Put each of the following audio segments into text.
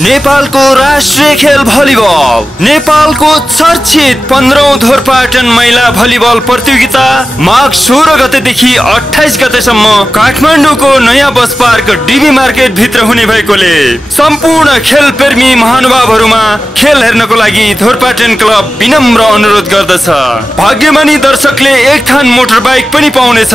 नेपालको राष्ट्रिय खेल भलिबल नेपालको चर्चित पन्ध्रौं धोरपाटन महिला भलिबल प्रतियोगिता माघ सोह्र गतेदेखि अठाइस गतेसम्म काठमाडौँको नयाँ बस पार्क डिबी मार्केट भित्र हुने भएकोले सम्पूर्ण खेल प्रेमी महानुभावहरूमा खेल हेर्नको लागि धोरपाटन क्लब विनम्र अनुरोध गर्दछ। भाग्यमानी दर्शकले एक थान मोटर बाइक पनि पाउनेछ।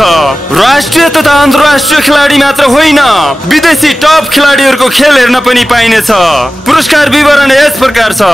राष्ट्रिय तथा अन्तर्राष्ट्रिय खेलाडी मात्र होइन विदेशी टप खेलाडीहरूको खेल हेर्न पनि पाइनेछ। पुरस्कार विवरण यस प्रकार छ।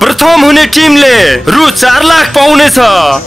प्रथम हुने टिमले रु चार लाख पाउनेछ।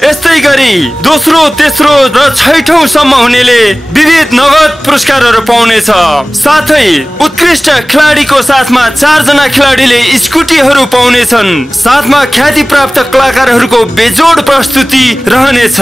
यस्तै गरी दोस्रो तेस्रो र छैठौं सम्म हुनेले विविध नगद पुरस्कारहरू पाउनेछ। साथै उत्कृष्ट खेलाडीको साथमा चारजना खेलाडीले स्कुटीहरू पाउनेछन्। साथमा ख्याति प्राप्त कलाकारहरूको बेजोड प्रस्तुति रहनेछ।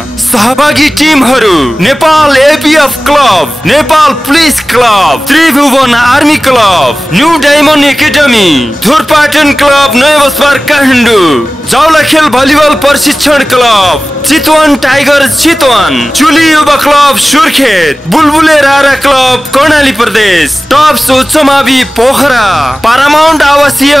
सहभागी टिमहरू Nepal APF club Nepal police club Tribhuvan army club new diamond academy Dhurpatan club नयाँ पार्क काठमाडौँ जाउला खेल भलिबल प्रशिक्षण क्लब चितवन टाइगर चितवन चुली युवा क्लब सुर्खेत बुलबुले रारा क्लब कर्णाली प्रदेश टप्स उच्च मावि पोखरा पारामाउन्ट आवासीय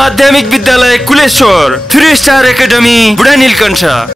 माध्यमिक विद्यालय कुलेश्वर थ्री स्टार एकाडेमी बुढा नीलकण्ठ